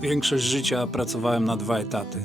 Większość życia pracowałem na dwa etaty.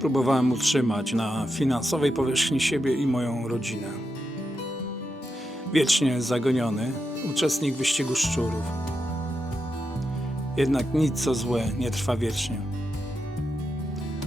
Próbowałem utrzymać na finansowej powierzchni siebie i moją rodzinę. Wiecznie zagoniony, uczestnik wyścigu szczurów. Jednak nic co złe nie trwa wiecznie.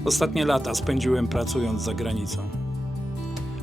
Ostatnie lata spędziłem pracując za granicą.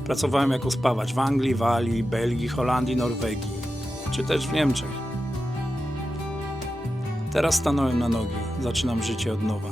Pracowałem jako spawacz w Anglii, Walii, Belgii, Holandii, Norwegii, czy też w Niemczech. Teraz stanąłem na nogi, zaczynam życie od nowa.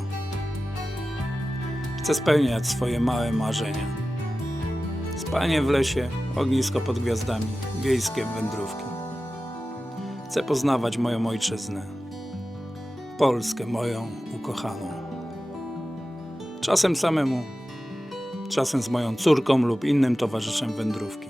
Chcę spełniać swoje małe marzenia. Spanie w lesie, ognisko pod gwiazdami, wiejskie wędrówki. Chcę poznawać moją ojczyznę, Polskę moją ukochaną. Czasem samemu, czasem z moją córką lub innym towarzyszem wędrówki.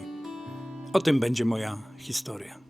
O tym będzie moja historia.